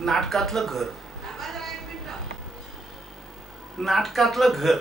नाटकातलं घर. नाटकातलं घर.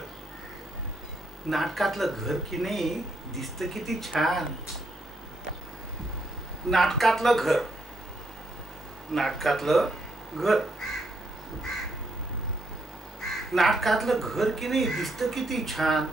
नाटकातलं घर की नाही दिसतं किती छान. नाटकातलं घर. नाटकातलं घर. नाटकातलं घर की नाही दिसतं किती छान.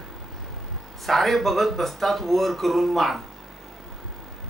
सारे बघत बसतात वर करून मान.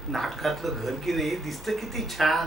नाटकातलं घर की नाही दिसतं किती छान.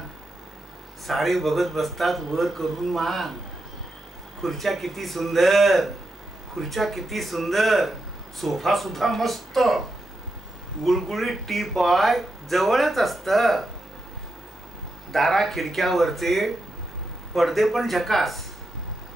साडी बघत बसतात वर करून मान. खुर्च्या किती सुंदर खुर्च्या किती सुंदर सोफा सुद्धा मस्त. गुळगुळीत टी पॉय जवळच असत. दारा खिडक्यावरचे पडदे पण झकास.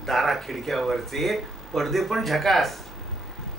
दारा खिडक्यावरचे पडदे पण झकास.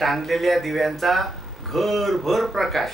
टांगलेल्या दिव्यांचा घरभर प्रकाश.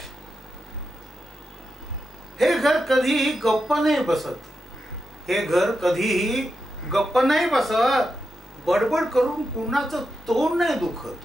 हे घर कधीही गप्प नाही बसत. हे घर कधीही गप्प नाही बसत. बडबड करून कुणाचं तोंड नाही दुखत.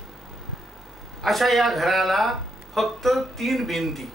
अशा या घराला फक्त तीन भिंती.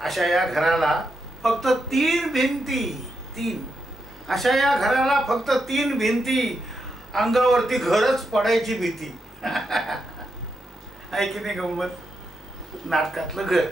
अशा या घराला फक्त तीन भिंती. तीन. अशा या घराला फक्त तीन भिंती. अंगावरती घरच पडायची भीती. आहे की नाही गंमत? नाटकातलं घर.